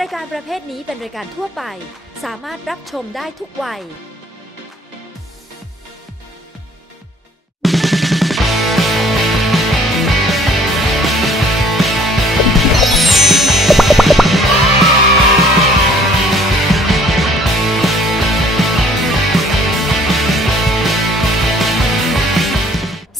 รายการประเภทนี้เป็นรายการทั่วไป สามารถรับชมได้ทุกวัย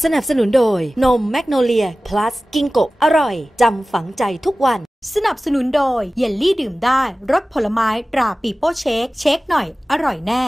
สนับสนุนโดย นมแมกโนเลียพลัสกิงโกอร่อย จำฝังใจทุกวัน สนับสนุนโดย เยลลี่ดื่มได้รสผลไม้ตราปีโป้เชค เช็คหน่อย อร่อยแน่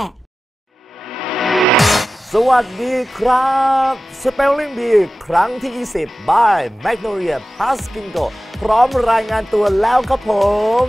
สวัสดีครับ Spelling Bee ครั้งที่ 20 by Magnolia Paskingo พร้อมรายงานตัวแล้วครับผม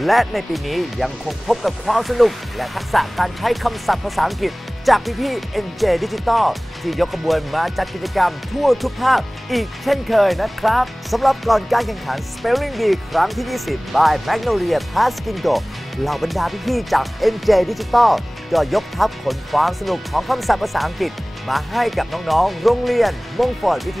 และในปีนี้ยังคงพบกับความสนุก และทักษะการใช้คำศัพท์ภาษาอังกฤษ จากพี่ๆ NJ Digital ที่ยกขบวนมาจัดกิจกรรมทั่วทุกภาคอีกเช่นเคยนะครับสำหรับก่อนการแข่งขัน Spelling Bee ครั้งที่ 20 by Magnolia Paskingo เหล่าบรรดาพี่ๆจาก NJ Digital ก็ยกทัพขนความสนุกของคำศัพท์ภาษาอังกฤษ มาให้กับน้องๆ โรงเรียนมงฟอร์ดวิท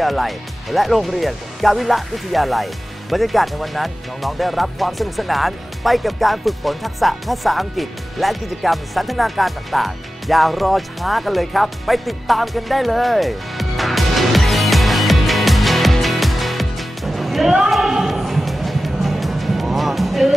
ยาลัย และโรงเรียนกาวิละวิทยาลัย บรรยากาศในวันนั้นน้องๆ ได้รับความสนุกสนาน ไปกับการฝึกฝนทักษะภาษาอังกฤษ และกิจกรรมสันทนาการต่างๆ อย่ารอช้ากันเลยครับ ไปติดตามกันได้เลย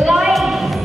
ต้อง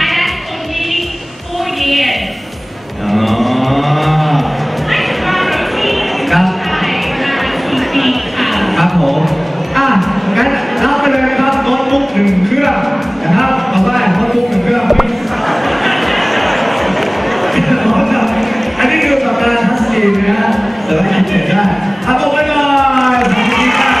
하고 바이바이 감사합니다.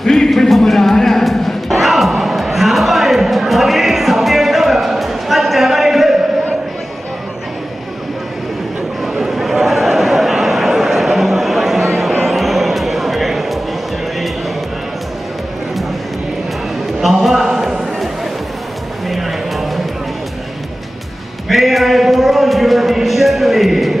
May I borrow your dictionary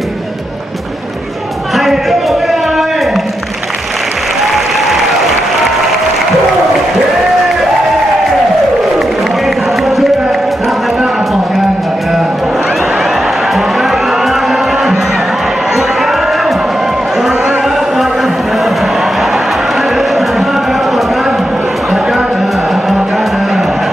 ใค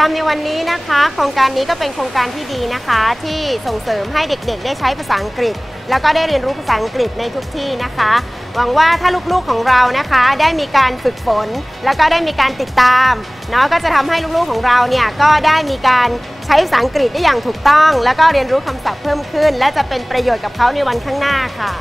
รรมในวันนี้นะคะ โครงการนี้ก็เป็นโครงการที่ดีนะคะ ที่ส่งเสริมให้เด็กๆ ได้ใช้ภาษาอังกฤษ แล้วก็ได้เรียนรู้ภาษาอังกฤษในทุกที่นะคะ หวังว่าถ้าลูกๆของเรานะคะ ได้มีการฝึกฝน แล้วก็ได้มีการติดตามเนาะก็จะทำให้ลูกๆของเราเนี่ยก็ได้มีการใช้ภาษาอังกฤษได้อย่างถูกต้อง แล้วก็เรียนรู้คำศัพท์เพิ่มขึ้น และจะเป็นประโยชน์กับเขาในวันข้างหน้าค่ะ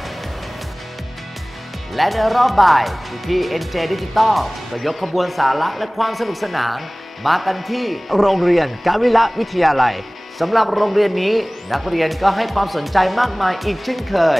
และในรอบบ่ายพี่ NJ Digital ก็ยกขบวนสาระและความสนุกสนาน มากันที่โรงเรียนกาวิละวิทยาลัยสำหรับโรงเรียนนี้นักเรียนก็ให้ความสนใจมากมายอีกเช่นเคย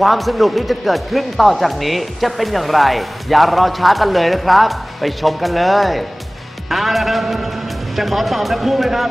ความสนุกที่จะเกิดขึ้นต่อจากนี้จะเป็นอย่างไร อย่ารอช้ากันเลยนะครับ ไปชมกันเลยเอาละครับ จะขอตอบทั้งคู่ไหมครับ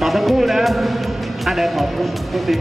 ตอบทั้งคู่นะอะเดี๋ยวขอพูดพูดสิ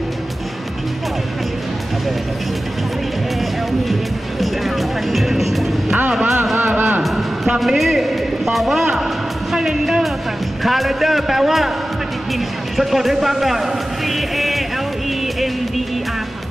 อ้าวมามามาฝั่งนี้ตอบว่า calendar ค่ะ calendar แปลว่า ปฏิทินค่ะ สะกดให้ฟังหน่อย C A L E N D E R ค่ะ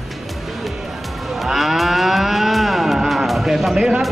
อ่าอ่าโอเคฝั่งนี้ครับ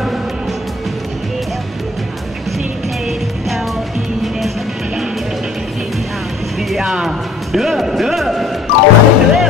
C A L E N D E R DR เด้อเด้อเด้อ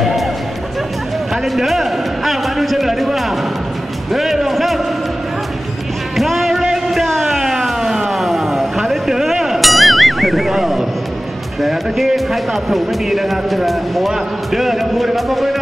calendar อ้าวมาดูเฉลยดีกว่า ตอบถูกไม่มีนะครับใช่ไหมเพราะว่าเด้อทั้งคู่นะครับพวกเพื่อน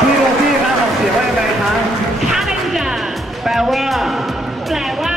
พี่โรซี่ครับออกเสียงว่ายังไงครับ calendar แปลว่า แปลว่า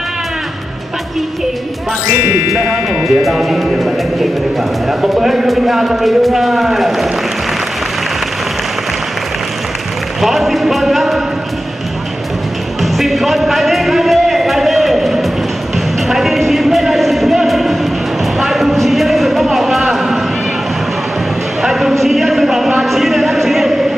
ปฏิทินปฏิทินนะครับผมเดี๋ยวตอนนี้เดี๋ยวมาเล่นเกมกันดีกว่านะครับผมเปิดให้คุณพิธาตรงนี้ด้วยขอสิบคนครับสิบคนใครดีใครดี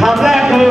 คำแรกคือ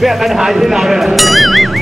เรียกปัญหาที่เราเนี่ย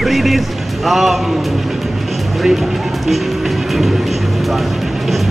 read this um read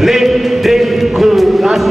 read this cool plus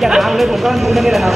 อย่างนั้นเลยผมก็รู้นั่นนี่แหละครับ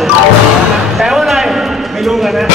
แปลว่าอะไร ไม่รู้กันนะ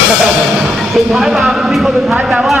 สุดท้ายมาที่คนสุดท้ายแปลว่า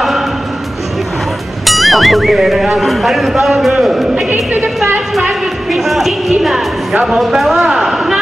โอเคนะครับอันที่ถูกต้องก็คือ Okay so the first one was ridiculous ครับผมแปลว่าน่า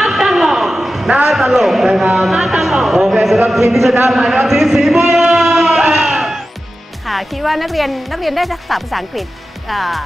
ตลก หน้าตลกนะครับน่าตลกโอเคสำหรับทีมที่ชนะมานะครับทีมสีม่วงค่ะคิดว่านักเรียนนักเรียนได้ทักษะภาษาอังกฤษอ่า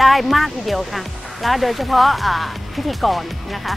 ได้มากทีเดียวค่ะ แล้วโดยเฉพาะอ่าพิธีกรนะคะ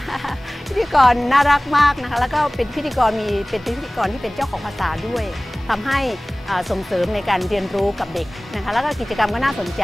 พิธีกรน่ารักมากนะคะ แล้วก็เป็นพิธีกรมีเป็นพิธีกรที่เป็นเจ้าของภาษาด้วยทำให้อ่าส่งเสริมในการเรียนรู้กับเด็กนะคะ แล้วก็กิจกรรมก็น่าสนใจ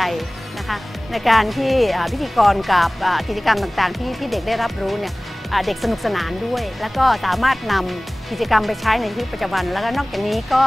นะคะ ในการที่อ่าพิธีกรกับอ่ากิจกรรมต่างๆ ที่ที่เด็กได้รับรู้เนี่ยอ่า เด็กสนุกสนานด้วย แล้วก็สามารถนำกิจกรรมไปใช้ในชีวิตประจำวัน แล้วก็นอกจากนี้ก็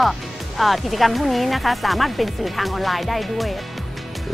กิจกรรมพวกนี้นะคะสามารถเป็นสื่อทางออนไลน์ได้ด้วย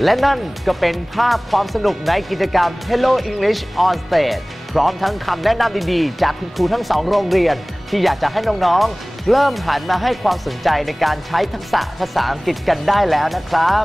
และนั่นก็เป็นภาพความสนุกในกิจกรรม Hello English on Stage พร้อมทั้งคำแนะนำดีๆ จากคุณครูทั้งสองโรงเรียน ที่อยากจะให้น้องๆ เริ่มหันมาให้ความสนใจในการใช้ทักษะภาษาอังกฤษกันได้แล้วนะครับ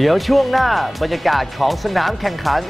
เดี๋ยวช่วงหน้าบรรยากาศของสนามแข่งขัน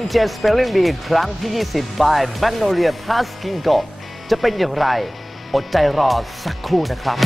MJ Spelling Bee ครั้งที่ 20 by Magnolia Plus Kingo จะเป็นอย่างไร อดใจรอสักครู่นะครับ